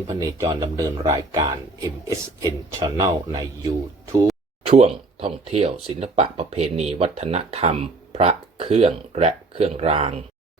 งพเนจรดำเนินรายการ MSN Channel ใน YouTube ช่วงท่องเที่ยวศิลปะประเพณีวัฒนธรรม พระเครื่องและเครื่องราง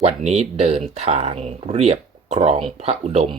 วันนี้เดินทางเรียบครองพระอุดม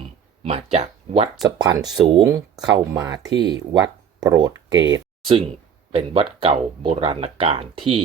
มาจากวัดสะพานสูงเข้ามาที่วัดโปรดเกต ซึ่งเป็นวัดเก่าโบราณกาลที่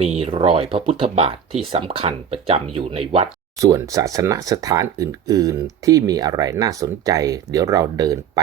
มีรอยพระพุทธบาทที่สำคัญประจำอยู่ในวัด ส่วนศาสนสถานอื่น ๆ ที่มีอะไรน่าสนใจ เดี๋ยวเราเดินไป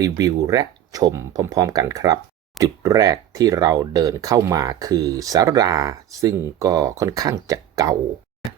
รีวิวและชมพร้อม ๆ กันครับ จุดแรกที่เราเดินเข้ามาคือสารา ซึ่งก็ค่อนข้างจะเก่า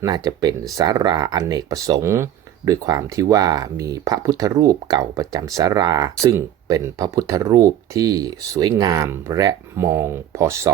น่าจะเป็นสาราอเนกประสงค์ด้วยความที่ว่ามีพระพุทธรูปเก่าประจำสารา ซึ่งเป็นพระพุทธรูปที่สวยงามและมองพศ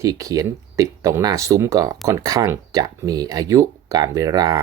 ที่เขียนติดตรงหน้าซุ้มก็ค่อนข้างจะมีอายุการเวลา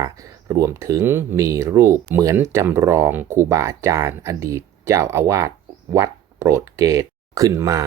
รวมถึงมีรูปเหมือนจำลองครูบาอาจารย์อดีตเจ้าอาวาสวัดโปรดเกตขึ้นมา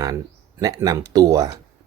แนะนำตัว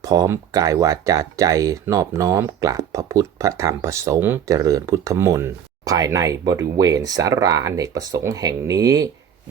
พร้อมกายวาจาใจนอบน้อมกราบพระพุทธพระธรรมพระสงฆ์เจริญพุทธมนต์ภายในบริเวณสาราอเนกประสงค์แห่งนี้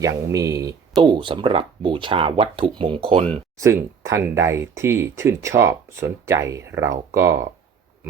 ยังมีตู้สำหรับบูชาวัตถุมงคล ซึ่งท่านใดที่ชื่นชอบสนใจเราก็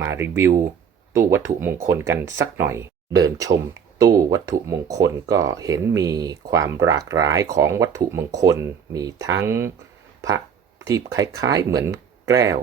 มารีวิว ตู้วัตถุมงคลกันสักหน่อย เดินชมตู้วัตถุมงคลก็เห็นมีความหลากหลายของวัตถุมงคล มีทั้งพระที่คล้ายๆเหมือนแก้ว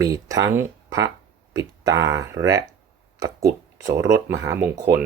มีทั้งพระปิดตาและตะกุดโสรถมหามงคล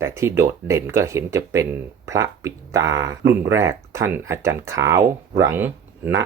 แต่ที่โดดเด่นก็เห็นจะเป็นพระปิดตา รุ่นแรกท่านอาจารย์ขาวหลังณ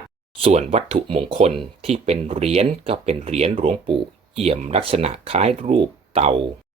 ส่วนวัตถุมงคลที่เป็นเหรียญก็เป็นเหรียญหลวงปู่เอี่ยมลักษณะคล้ายรูปเต่า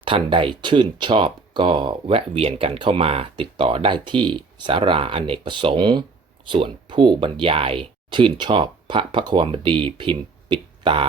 ท่านใดชื่นชอบก็แวะเวียนกันเข้ามาติดต่อได้ที่สาราอเนกประสงค์ ส่วนผู้บรรยายชื่นชอบพระพระควมดีพิมพ์ปิดตา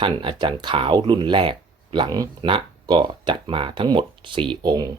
ท่านอาจารย์ขาวรุ่นแรกหลังณก็จัดมาทั้งหมด 4 องค์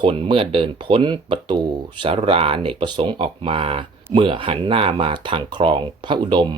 คลเมื่อเดินพ้นประตูสาราเนกประสงค์ออกมา เมื่อหันหน้ามาทางคลองพระอุดม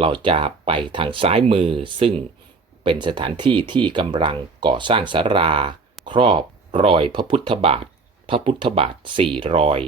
เราจะไปทางซ้ายมือ ซึ่งเป็นสถานที่ที่กำลังก่อสร้างสารา ครอบรอยพระพุทธบาท พระพุทธบาทสี่รอย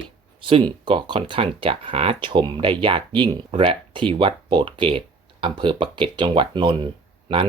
ซึ่งก็ค่อนข้างจะหาชมได้ยากยิ่ง และที่วัดโปดเกตอำเภอปากเกร็ดจังหวัดนนท์นั้น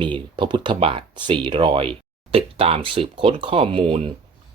มีพระพุทธบาทสี่รอย ติดตามสืบค้นข้อมูล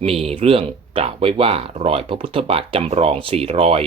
มีเรื่องกล่าวไว้ว่ารอยพระพุทธบาทจำลองสี่รอย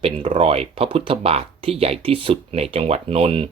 เป็นรอยพระพุทธบาทที่ใหญ่ที่สุดในจังหวัดนนท์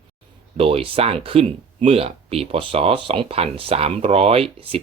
โดยสร้างขึ้นเมื่อปีพศ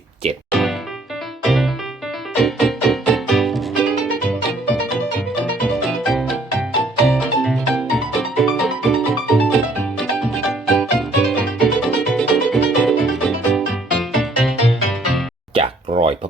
2317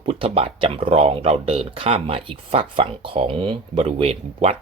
พุทธบาทจำลองเราเดินข้ามมาอีกฝากฝั่งของบริเวณวัด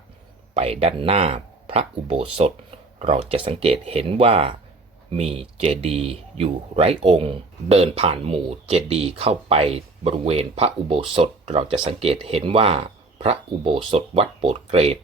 ไปด้านหน้าพระอุโบสถ เราจะสังเกตเห็นว่ามีเจดีย์อยู่ไร้องค์ เดินผ่านหมู่เจดีย์เข้าไปบริเวณพระอุโบสถ เราจะสังเกตเห็นว่าพระอุโบสถวัดโปรดเกรด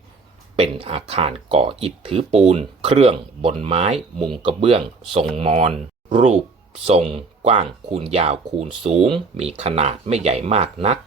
เป็นอาคารก่ออิฐถือปูน เครื่องบนไม้ มุงกระเบื้อง ทรงมอน รูป ทรงกว้างคูณยาวคูณสูง มีขนาดไม่ใหญ่มากนัก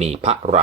มีพระไร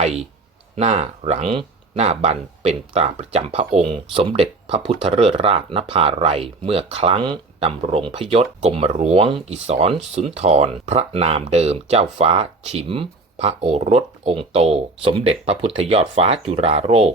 หน้าหลัง หน้าบันเป็นตราประจำพระองค์ สมเด็จพระพุทธเลิศราชนภาไรเมื่อครั้งดำรงพยศกรมหลวง อิสรสุนทร พระนามเดิมเจ้าฟ้าฉิม พระโอรสองค์โต สมเด็จพระพุทธยอดฟ้าจุฬาโลก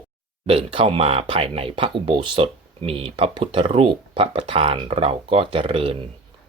เดินเข้ามาภายในพระอุโบสถ มีพระพุทธรูปพระประธานเราก็เจริญ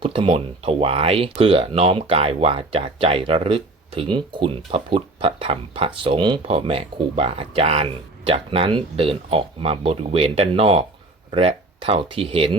พุทธมนต์ถวาย เพื่อน้อมกายวาจาใจระลึกถึงคุณพระพุทธพระธรรมพระสงฆ์พ่อแม่ครูบาอาจารย์ จากนั้นเดินออกมาบริเวณด้านนอก และเท่าที่เห็น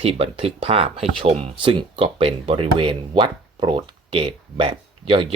ที่บันทึกภาพให้ชม ซึ่งก็เป็นบริเวณวัดโปรดเกตแบบ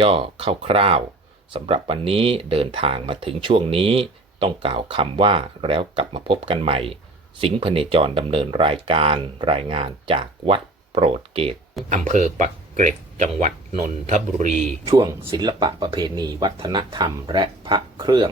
ย่อๆคร่าวๆสำหรับวันนี้เดินทางมาถึงช่วงนี้ ต้องกล่าวคำว่าแล้วกลับมาพบกันใหม่ สิงห์พเนจรดำเนินรายการรายงานจากวัด โปรดเกตอำเภอปักเกร็ดจังหวัดนนทบุรี ช่วงศิลปะประเพณี วัฒนธรรมและพระเครื่อง